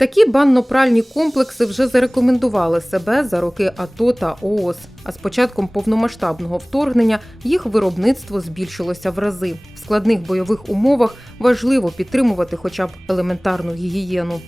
Такі банно-пральні комплекси вже зарекомендували себе за роки АТО та ООС. А з початком повномасштабного вторгнення їх виробництво збільшилося в рази. В складних бойових умовах важливо підтримувати хоча б елементарну гігієну.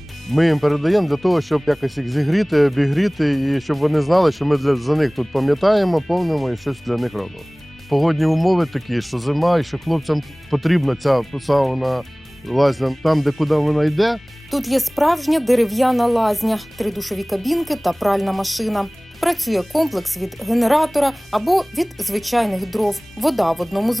Ми їм передаємо для того, щоб якось їх зігріти, обігріти, і щоб вони знали, що ми для, за них тут пам'ятаємо, повнимо і щось для них робимо. Погодні умови такі, що зима, і що хлопцям потрібна ця сауна лазня там, де куди вона йде. Тут є справжня дерев'яна лазня, три душові кабінки та пральна машина. Працює комплекс від генератора або від звичайних дров. Вода в одному з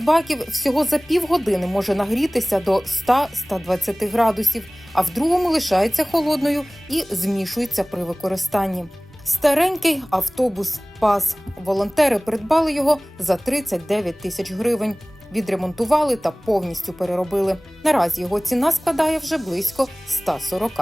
баків всього за півгодини може нагрітися до 100-120 градусів, а в другому лишається холодною і змішується при використанні. Старенький автобус ПАЗ. Волонтери придбали його за 39 тисяч гривень. Відремонтували та повністю переробили. Наразі його ціна складає вже близько 140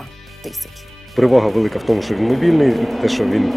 тисяч. Перевага велика в тому, що він мобільний, те, що він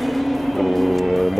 м,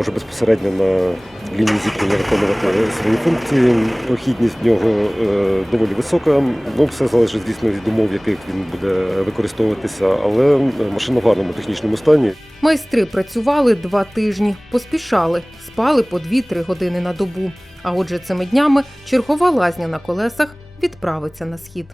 може безпосередньо на лінії зіткнення виконувати свої функції. Прохідність в нього е, доволі висока. Ну, все залежить, звісно, від умов, в яких він буде використовуватися, але в гарному технічному стані. Майстри працювали два тижні, поспішали, спали по 2-3 години на добу. А отже, цими днями чергова лазня на колесах відправиться на схід.